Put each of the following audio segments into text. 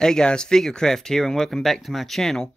Hey guys, Figurecraft here and welcome back to my channel.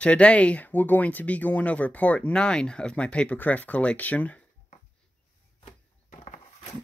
Today we're going to be going over part 9 of my papercraft collection.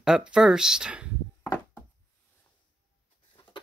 Up first,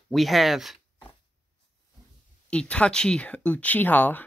we have Itachi Uchiha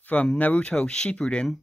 from Naruto Shippuden.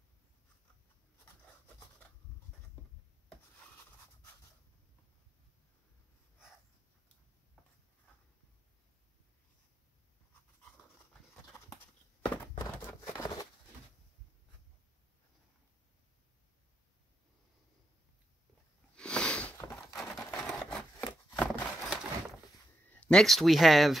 Next we have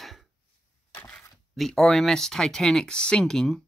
the RMS Titanic sinking.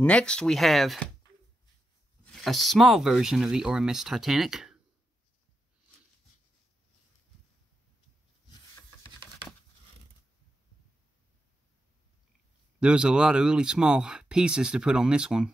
Next, we have a small version of the RMS Titanic. There's a lot of really small pieces to put on this one.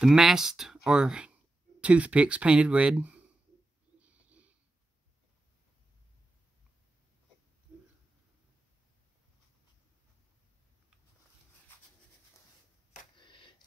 The mast are toothpicks painted red.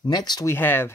Next we have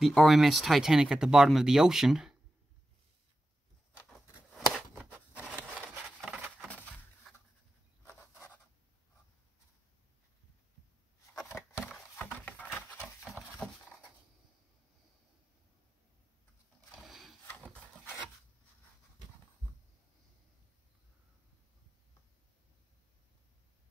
the RMS Titanic at the bottom of the ocean.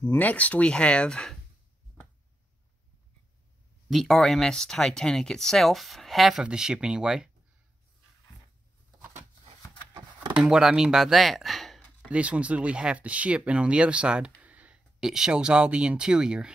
Next we have the RMS Titanic itself, half of the ship anyway. And what I mean by that, this one's literally half the ship, and on the other side, it shows all the interior.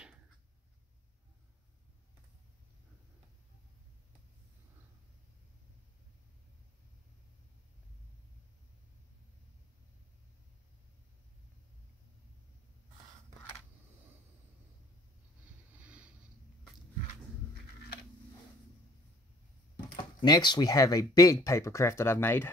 Next, we have a big paper craft that I've made.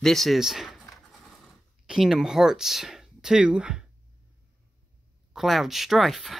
This is Kingdom Hearts 2 Cloud Strife.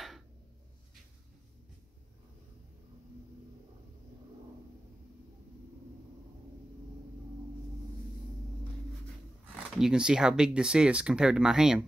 You can see how big this is compared to my hand.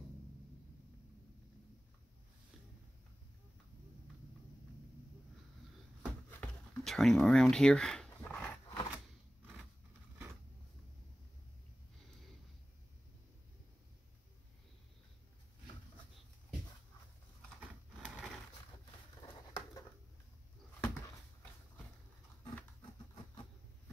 Turn him around here.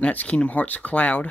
That's Kingdom Hearts Cloud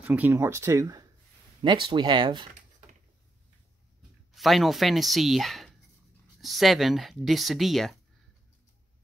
from Kingdom Hearts 2. Next we have Final Fantasy 7 Dissidia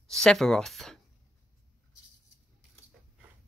Sephiroth.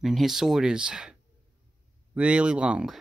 And his sword is really long.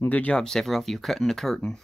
Good job, Sephiroth. You're cutting the curtain.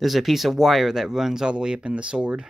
There's a piece of wire that runs all the way up in the sword.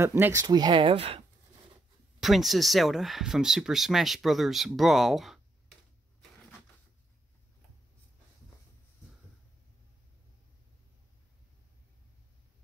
Up next we have Princess Zelda from Super Smash Bros. Brawl.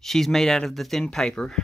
She's made out of the thin paper,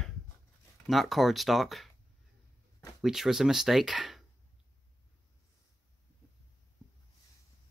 not cardstock, which was a mistake.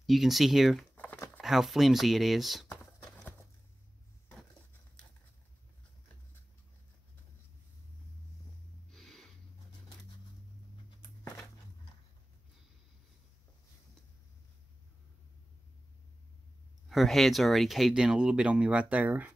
You can see here how flimsy it is. Her head's already caved in a little bit on me right there.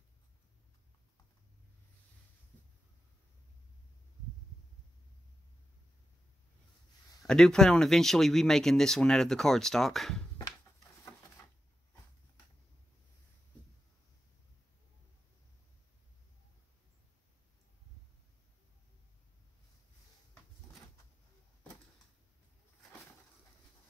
I do plan on eventually remaking this one out of the cardstock.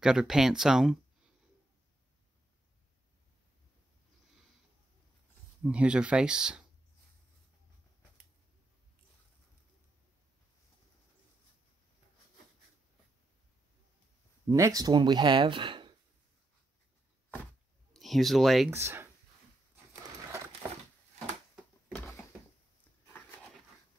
Got her pants on. And here's her face. Next one we have, here's the legs.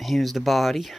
Here's the body.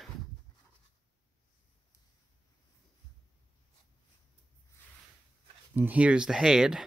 And here's the head.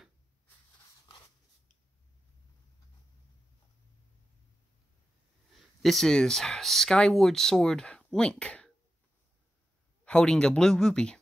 This is Skyward Sword Link holding a blue rupee.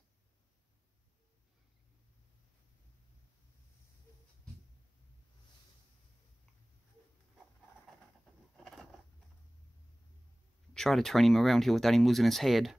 Try to turn him around here without him losing his head.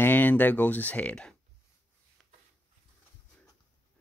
And there goes his head.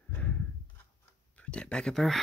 Put that back up there.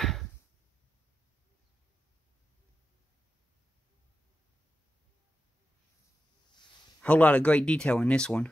Whole lot of great detail in this one.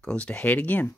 Goes to head again.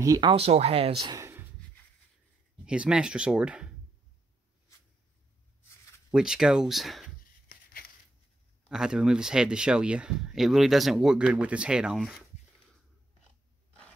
And he also has his Master Sword, which goes... I had to remove his head to show you. It really doesn't work good with his head on.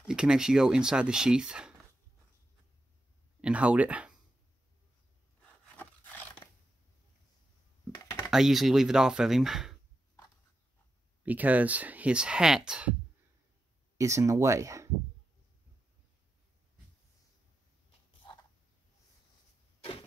It can actually go inside the sheath and hold it. I usually leave it off of him because his hat is in the way.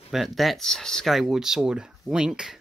But that's Skyward Sword Link.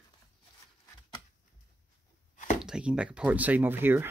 Taking back apart and set him over here.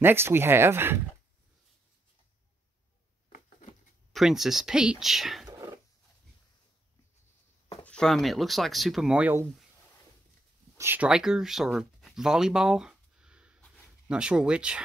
Next we have Princess Peach from, it looks like Super Mario Strikers or Volleyball. Not sure which.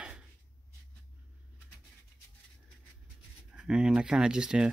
And I kind of just uh,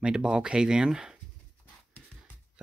made the ball cave in.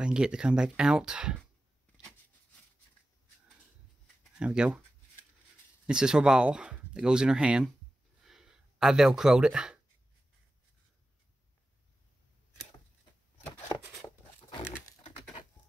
I can get to come back out. There we go. This is her ball that goes in her hand. I velcroed it.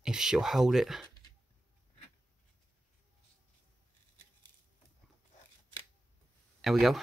If she'll hold it. There we go.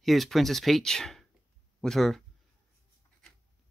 Here's Princess Peach with her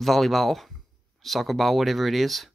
volleyball soccer ball, whatever it is.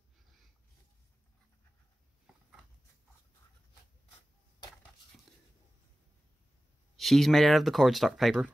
She's made out of the cardstock paper.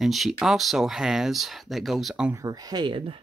And she also has, that goes on her head,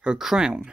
her crown,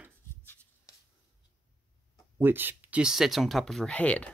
which just sits on top of her head.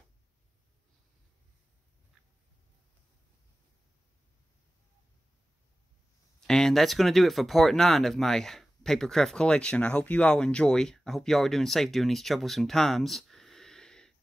And that's going to do it for part 9 of my papercraft collection. I hope you all enjoy. I hope you all are doing safe during these troublesome times.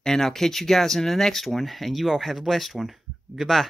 And I'll catch you guys in the next one. And you all have a blessed one. Goodbye.